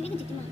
지금 이건 찍지 마.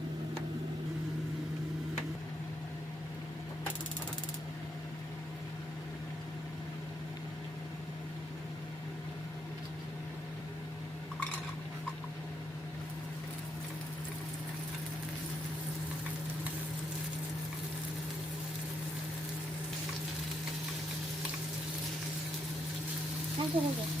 잘 들어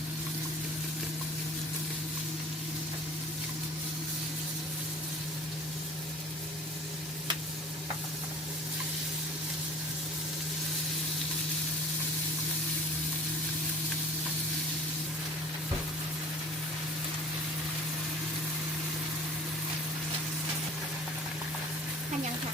게. 한 양파.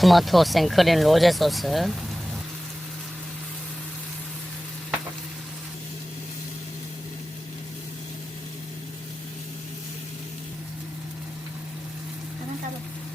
토마토 생크림 로제 소스 까봐.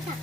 살짝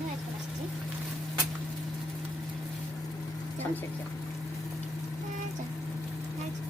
넣어야지 더 맛있지? 참치죠 살짝. 살짝.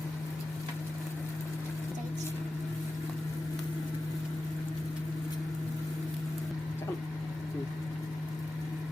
살짝 있지? 잠깐 음.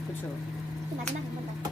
후추 그 마지막 한번 더.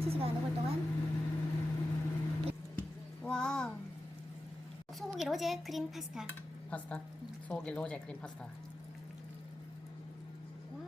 치즈가 녹을 동안 와 소고기 로제 크림 파스타. 파스타? 소고기 로제 크림 파스타. 와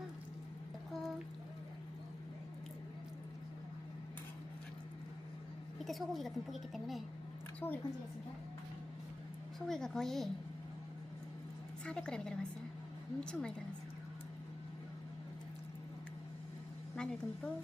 넣고 밑에 소고기가 듬뿍 있기 때문에 소고기를 건지겠습니다. 소고기가 거의 400g이 들어갔어요. 엄청 많이 들어갔어요. 마늘 듬뿍.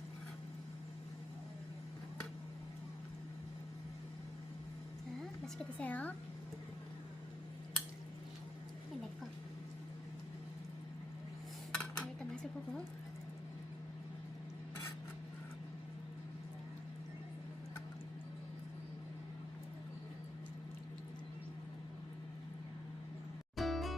자 맛있게 드세요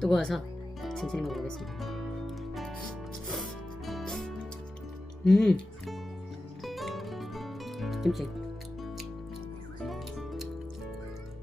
뜨거워서 천천히 먹어보겠습니다. 음. 김치.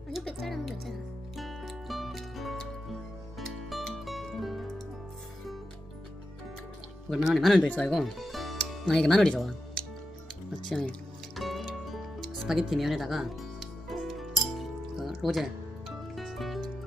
아, 옆에 자르는 거 있잖아 얼마 안에 마늘도 있어 이거. 나 이게 마늘이 좋아. 마치 스파게티 면에다가 그 로제.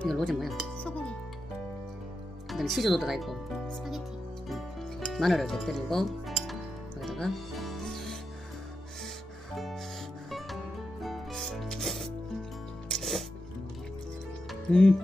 이거 로제 뭐야? 소고기 그다음에 치즈도 들어가 있고. 스파게티. 마늘을 곁들이고 거기다가. 음.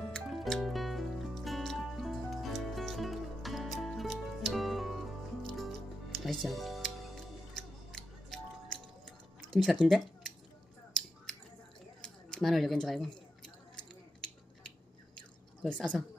맛있죠? 김치가 긴데? 마늘 여기 얹어가지고. 그걸 싸서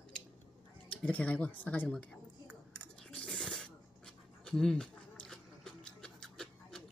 이렇게 해가지고 싸가지고 먹게요 음.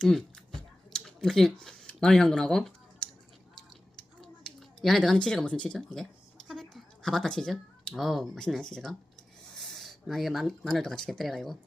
음. 역시 마늘 향도 나고 이 안에 들어가는 치즈가 무슨 치즈? 이게? 하바타 하바타 치즈? 어우 맛있네 치즈가 나 이게 마, 마늘도 같이 곁들여가지고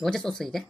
로제 소스 이게?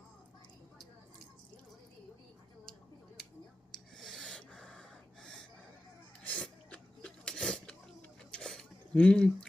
음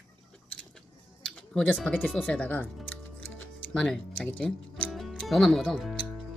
로제 스파게티 소스에다가 마늘 딱 있지 이거만 먹어도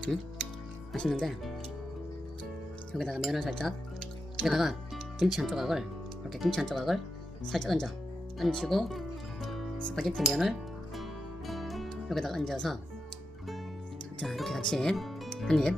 응? 맛있는데 여기다가 면을 살짝 여기다가 김치 한 조각을 이렇게 김치 한 조각을 살짝 얹어. 얹히고 스파게티 면을 여기다가 얹어서 자 이렇게 같이 한입.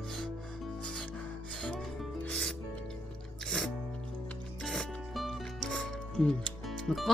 음 먹고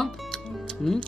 음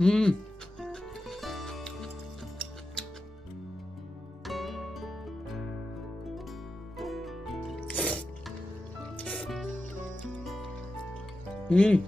음. 음.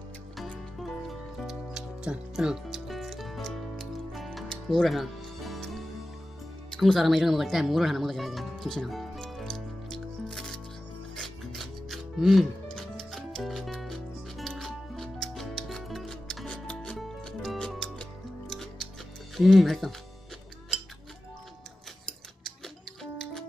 자, 저는 무를 하나. 한국 사람은 이런 거 먹을 때 무를 하나 먹어줘야 돼. 김치는. 음. 음, 맛있어.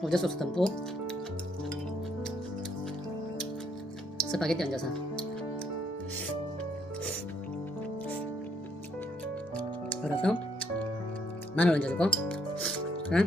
오제 소스 듬뿍. 스파게티 얹어서. 그래서 마늘 얹어주고. 그래?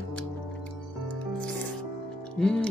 음.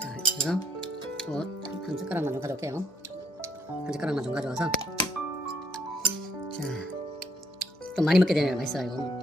자, 그래서 어, 한 숟가락만 좀 가져올게요. 한 숟가락만 좀 가져와서. 자, 좀 많이 먹게 되면 맛있어요. 이거.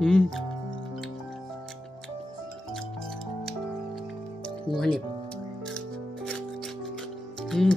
음. 무한 입. 음.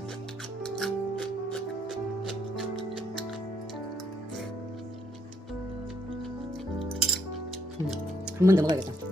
음. 한 번 더 먹어야겠다.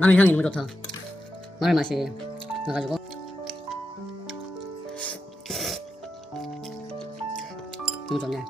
마늘 향이 너무 좋다. 마늘 맛이 나가지고. 너무 좋네.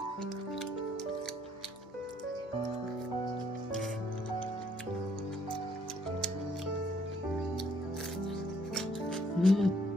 음.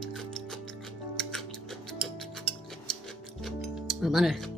어, 마늘. 끝.